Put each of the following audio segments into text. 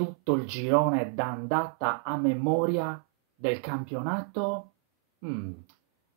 tutto il girone d'andata a memoria del campionato? Mm,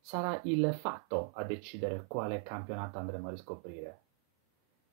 sarà il fatto a decidere quale campionato andremo a riscoprire.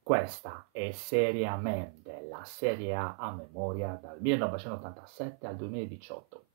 Questa è seriamente la Serie A a memoria dal 1987 al 2018.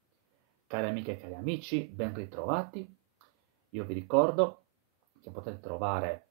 Cari amiche e cari amici, ben ritrovati. Io vi ricordo che potete trovare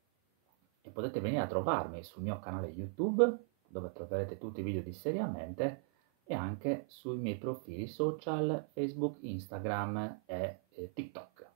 e potete venire a trovarmi sul mio canale YouTube, dove troverete tutti i video di seriamente, e anche sui miei profili social Facebook, Instagram e, e TikTok.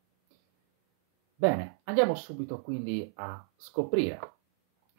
Bene, andiamo subito quindi a scoprire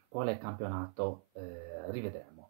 quale campionato eh, rivedremo.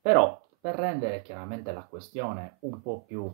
Però per rendere chiaramente la questione un po' più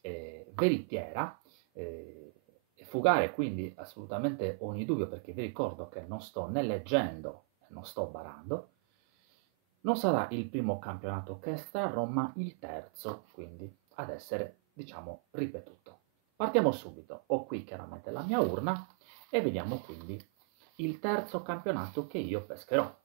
eh, veritiera eh, e fugare quindi assolutamente ogni dubbio, perché vi ricordo che non sto né leggendo, non sto barando, non sarà il primo campionato che estrarrò, ma il terzo, quindi, ad essere, diciamo, ripetuto. Partiamo subito. Ho qui chiaramente la mia urna e vediamo quindi il terzo campionato che io pescherò.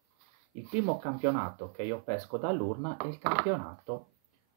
Il primo campionato che io pesco dall'urna è il campionato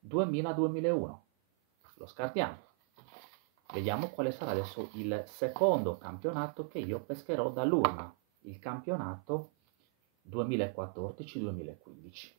2000-2001. Lo scartiamo. Vediamo quale sarà adesso il secondo campionato che io pescherò dall'urna. Il campionato 2014-2015.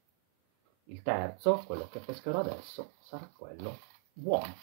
Il terzo, quello che pescherò adesso, sarà quello buono.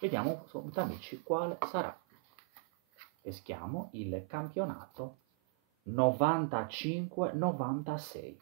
Vediamo subito amici quale sarà. Peschiamo il campionato 95-96.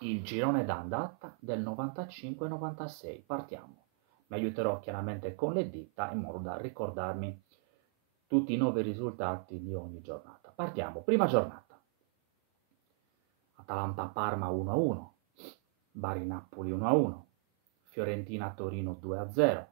Il girone d'andata del 95-96. Partiamo. Mi aiuterò chiaramente con le dita in modo da ricordarmi tutti i nuovi risultati di ogni giornata. Partiamo. Prima giornata. Atalanta-Parma 1-1, Bari-Napoli 1-1, Fiorentina-Torino 2-0,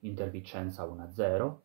Inter-Vicenza 1-0,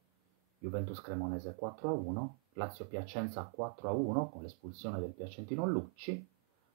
Juventus-Cremonese 4-1, Lazio-Piacenza 4-1 con l'espulsione del Piacentino Lucci,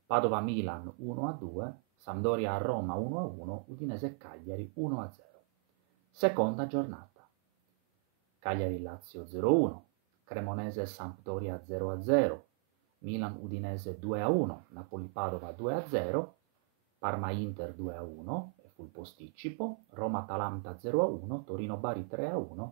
Padova-Milan 1-2, Sampdoria-Roma 1-1, Udinese-Cagliari 1-0. Seconda giornata. Cagliari-Lazio 0-1, Cremonese-Sampdoria 0-0, Milan-Udinese 2-1, Napoli-Padova 2-0, Parma-Inter 2-1, e fu il posticipo, Roma-Atalanta 0-1, Torino-Bari 3-1,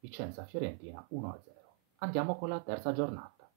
Vicenza-Fiorentina 1-0. Andiamo con la terza giornata.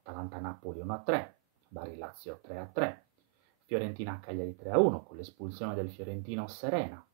Atalanta-Napoli 1-3, Bari-Lazio 3-3, Fiorentina-Cagliari 3-1 con l'espulsione del Fiorentino Serena,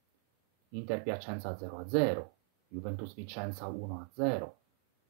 Inter-Piacenza 0-0, Juventus-Vicenza 1-0,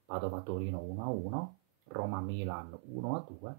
Padova-Torino 1-1, Roma-Milan 1-2,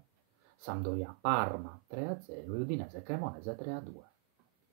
Sampdoria-Parma 3-0 e Udinese-Cremonese 3-2.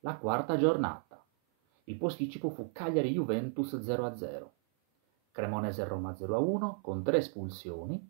La quarta giornata. Il posticipo fu Cagliari-Juventus 0-0, Cremonese-Roma 0-1 con tre espulsioni,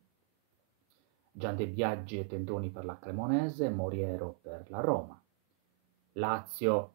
Gian De Biaggi e Tentoni per la Cremonese, Moriero per la Roma. Lazio,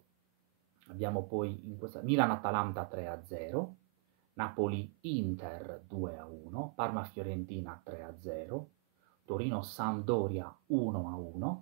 abbiamo poi in questa, Milan-Atalanta 3-0, Napoli-Inter 2-1, Parma-Fiorentina 3-0, Torino-Sampdoria 1-1,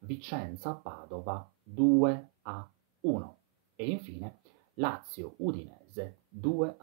Vicenza-Padova 2-1 e infine Lazio-Udinese 2-2.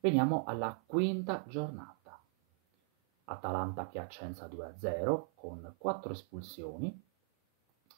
Veniamo alla quinta giornata. Atalanta-Piacenza 2-0 con 4 espulsioni,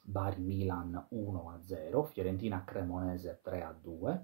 Bari-Milan 1-0, Fiorentina-Cremonese 3-2,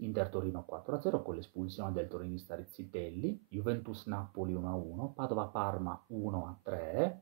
Inter Torino 4-0 con l'espulsione del torinista Rizzitelli, Juventus Napoli 1-1, Padova Parma 1-3,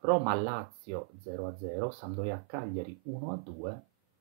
Roma Lazio 0-0, Sampdoria Cagliari 1-2,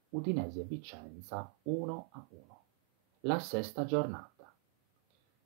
Udinese Vicenza 1-1. La sesta giornata.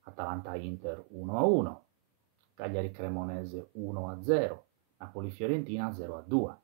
Atalanta Inter 1-1, Cagliari Cremonese 1-0, Napoli Fiorentina 0-2.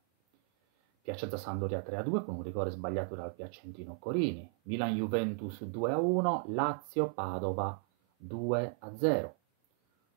Piacenza Sandoria 3-2 con un rigore sbagliato dal Piacentino Corini, Milan Juventus 2-1, Lazio Padova 2-0,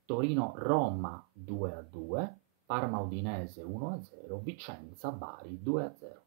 Torino Roma 2-2, Parma Udinese 1-0, Vicenza Bari 2-0.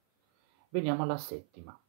Veniamo alla settima.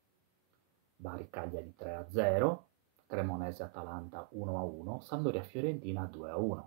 Bari Cagliari 3-0, Cremonese Atalanta 1-1, Sandoria Fiorentina 2-1.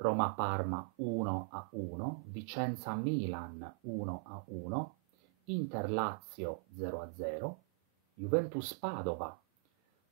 Roma-Parma 1-1, Vicenza-Milan 1-1, Inter-Lazio 0-0, Juventus-Padova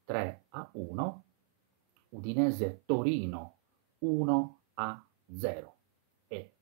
3-1, Udinese-Torino 1-0 e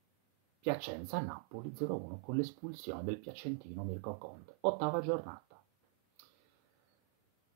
Piacenza-Napoli 0-1 con l'espulsione del piacentino Mirko Conte. Ottava giornata.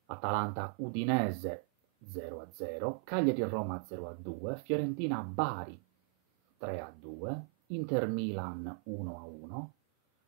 Atalanta-Udinese 0-0, Cagliari-Roma 0-2, Fiorentina-Bari 3-2, Inter-Milan 1-1,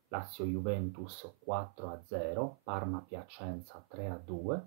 Lazio-Juventus 4-0, Parma-Piacenza 3-2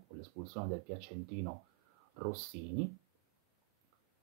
con l'espulsione del piacentino Rossini,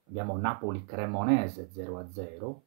abbiamo Napoli-Cremonese 0-0,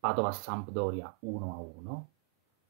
Padova-Sampdoria 1-1,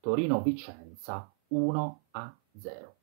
Torino-Vicenza 1-0.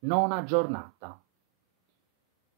Nona giornata,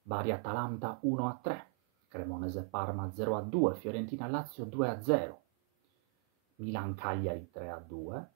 Bari-Atalanta 1-3, Cremonese-Parma 0-2, Fiorentina-Lazio 2-0, Milan-Cagliari 3-2,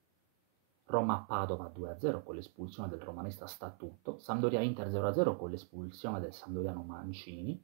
Roma-Padova 2-0 con l'espulsione del romanista Statuto, Sampdoria-Inter 0-0 con l'espulsione del Sampdoriano Mancini,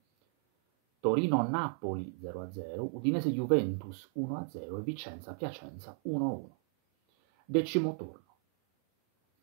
Torino-Napoli 0-0, Udinese-Juventus 1-0 e Vicenza-Piacenza 1-1. Decimo turno.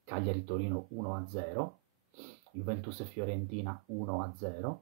Cagliari-Torino 1-0, Juventus-Fiorentina 1-0,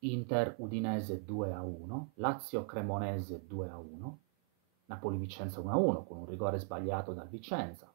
Inter-Udinese 2-1, Lazio-Cremonese 2-1, Napoli-Vicenza 1-1 con un rigore sbagliato dal Vicenza,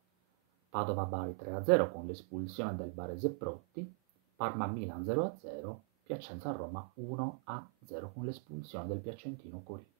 Padova-Bari 3-0 con l'espulsione del Barese Protti, Parma-Milan 0-0, Piacenza-Roma 1-0 con l'espulsione del Piacentino Corini.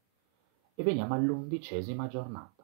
E veniamo all'undicesima giornata.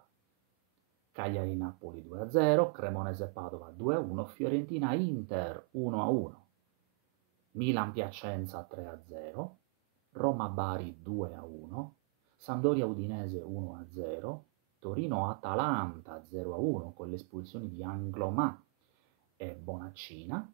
Cagliari-Napoli 2-0, Cremonese-Padova 2-1, Fiorentina-Inter 1-1, Milan-Piacenza 3-0, Roma-Bari 2-1, Sampdoria-Udinese 1-0, Torino-Atalanta 0-1 con le espulsioni di Anglomà e Bonaccina,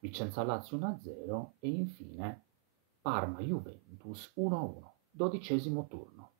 Vicenza-Lazio 1-0 e infine Parma-Juventus 1-1, dodicesimo turno.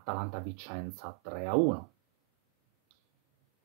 Atalanta-Vicenza 3-1.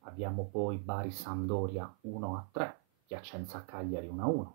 Abbiamo poi Bari-Sampdoria 1-3, Piacenza-Cagliari 1-1,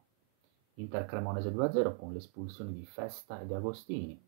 Inter-Cremonese 2-0 con le espulsioni di Festa e di Agostini,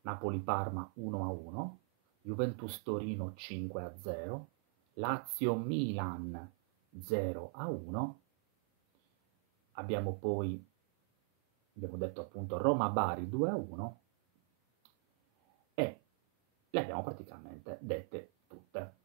Napoli-Parma 1-1, Juventus-Torino 5-0, Lazio-Milan 0-1, abbiamo poi, abbiamo detto appunto, Roma-Bari 2-1 e le abbiamo praticamente dette tutte.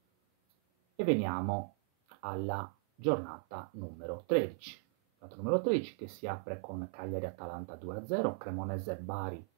E veniamo alla giornata numero 13. Giornata numero 13 che si apre con Cagliari-Atalanta 2-0, Cremonese-Bari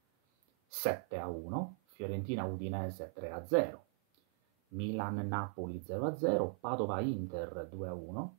7-1, Fiorentina-Udinese 3-0, Milan-Napoli 0-0, Padova-Inter 2-1.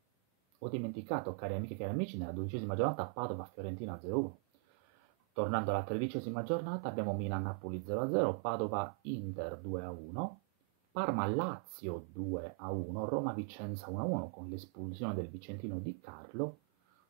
Ho dimenticato, cari amiche e cari amici, nella dodicesima giornata Padova-Fiorentina 0-1. Tornando alla tredicesima giornata abbiamo Milan-Napoli 0-0, Padova-Inter 2-1, Parma-Lazio 2-1, Roma-Vicenza 1-1 con l'espulsione del Vicentino Di Carlo,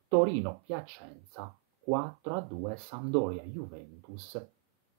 Torino-Piacenza 4-2, Sampdoria-Juventus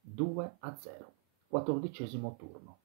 2 a 0, quattordicesimo turno.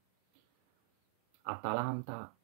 Atalanta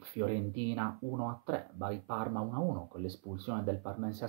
Fiorentina 1 a 3, Bari Parma 1 a 1 con l'espulsione del Parmense a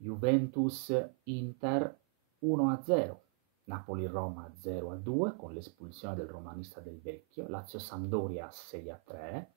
Spriglia. Juventus Inter 1 a 0, Napoli Roma 0 a 2 con l'espulsione del romanista del vecchio, Lazio Sampdoria 6 a 3,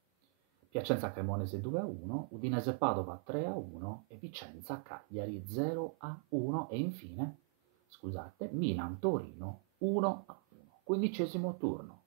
Piacenza Cremonese 2 a 1, Udinese Padova 3 a 1 e Vicenza Cagliari 0 a 1 e infine scusate, Milan-Torino 1 a 1, quindicesimo turno.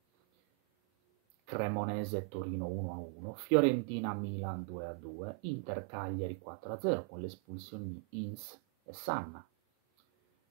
Cremonese-Torino 1 a 1, Fiorentina-Milan 2 a 2, Inter-Cagliari 4 a 0 con l'espulsione di Ins e Sanna.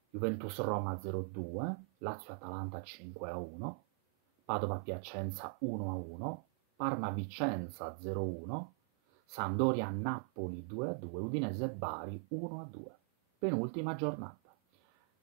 Juventus-Roma 0-2, Lazio-Atalanta 5 a 1, Padova-Piacenza 1 a 1, Parma-Vicenza 0-1, Sampdoria-Napoli 2 a 2, Udinese-Bari 1 a 2. Penultima giornata.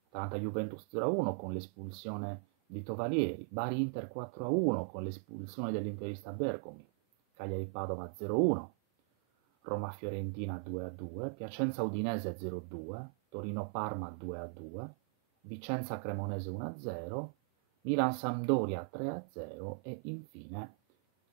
Atalanta Juventus 0-1 con l'espulsione di Tovalieri, Bari Inter 4-1 con l'espulsione dell'interista Bergomi, Cagliari Padova 0-1, Roma Fiorentina 2-2, Piacenza Udinese 0-2, Torino Parma 2-2, Vicenza Cremonese 1-0, Milan Sampdoria 3-0 e infine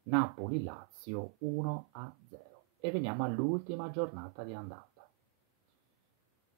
Napoli Lazio 1-0. E veniamo all'ultima giornata di andata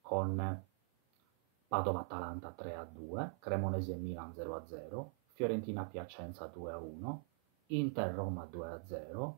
con Padova-Atalanta 3-2, Cremonese-Milan 0-0, Fiorentina-Piacenza 2-1, Inter-Roma 2-0,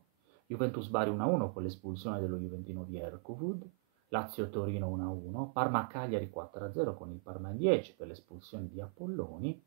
Juventus-Bari 1-1 con l'espulsione dello Juventino di Ercovud, Lazio-Torino 1-1, Parma-Cagliari 4-0 con il Parma in 10 per l'espulsione di Apolloni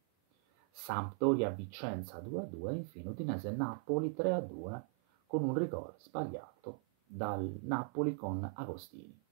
Sampdoria Vicenza 2-2 infine Udinese Napoli 3-2 con un rigore sbagliato dal Napoli con Agostini.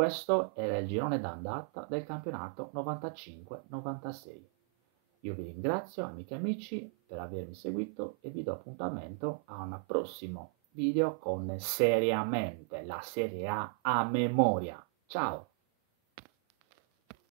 Questo era il girone d'andata del campionato 95-96. Io vi ringrazio amiche e amici per avermi seguito e vi do appuntamento a un prossimo video con seriamente la Serie A a memoria. Ciao!